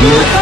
Look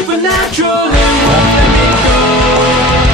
supernatural and let me go.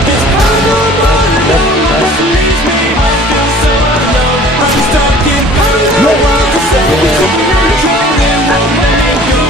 It's paranormal and no one believes me. I feel so alone. I'm stuck in paranoia because I'm supernatural and let me go.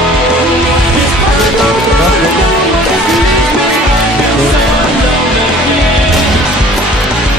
It's paranormal and no one believes me. I feel so alone again.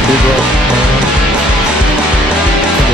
Big rock. Big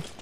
rock.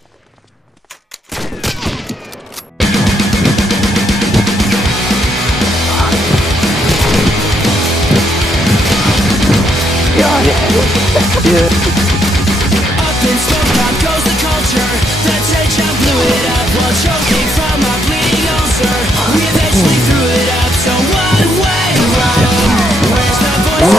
Up in smoke, out goes the culture